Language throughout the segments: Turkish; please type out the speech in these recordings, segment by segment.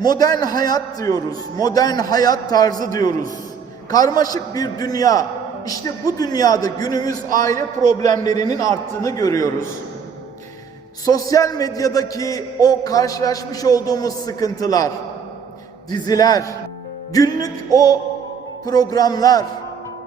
Modern hayat diyoruz, modern hayat tarzı diyoruz. Karmaşık bir dünya. İşte bu dünyada günümüz aile problemlerinin arttığını görüyoruz. Sosyal medyadaki o karşılaşmış olduğumuz sıkıntılar, diziler, günlük o programlar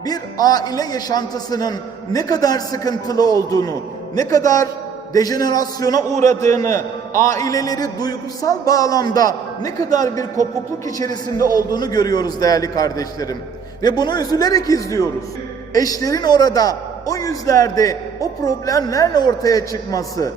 bir aile yaşantısının ne kadar sıkıntılı olduğunu, ne kadar dejenerasyona uğradığını, aileleri duygusal bağlamda ne kadar bir kopukluk içerisinde olduğunu görüyoruz değerli kardeşlerim. Ve bunu üzülerek izliyoruz. Eşlerin orada o yüzlerde o problemlerle ortaya çıkması,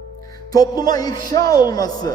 topluma ifşa olması,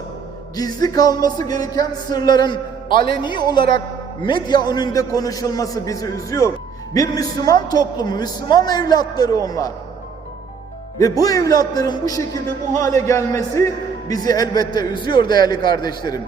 gizli kalması gereken sırların aleni olarak medya önünde konuşulması bizi üzüyor. Bir Müslüman toplumu, Müslüman evlatları onlar. Ve bu evlatların bu şekilde bu hale gelmesi bizi elbette üzüyor değerli kardeşlerim.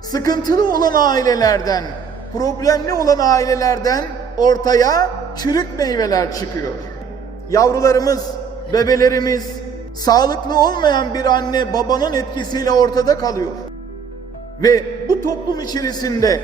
Sıkıntılı olan ailelerden, problemli olan ailelerden ortaya çürük meyveler çıkıyor. Yavrularımız, bebelerimiz sağlıklı olmayan bir anne babanın etkisiyle ortada kalıyor. Ve bu toplum içerisinde,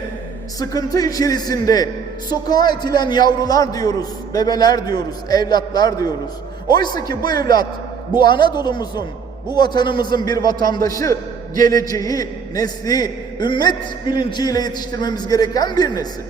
sıkıntı içerisinde sokağa itilen yavrular diyoruz, bebeler diyoruz, evlatlar diyoruz. Oysa ki bu evlat, bu Anadolu'muzun, bu vatanımızın bir vatandaşı, geleceği, nesli, ümmet bilinciyle yetiştirmemiz gereken bir nesil.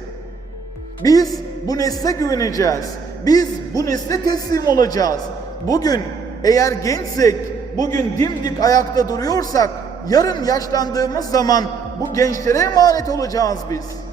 Biz bu nesle güveneceğiz. Biz bu nesle teslim olacağız. Bugün eğer gençsek, bugün dimdik ayakta duruyorsak, yarın yaşlandığımız zaman bu gençlere emanet olacağız biz.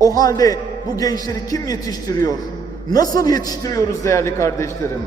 O halde bu gençleri kim yetiştiriyor? Nasıl yetiştiriyoruz değerli kardeşlerim?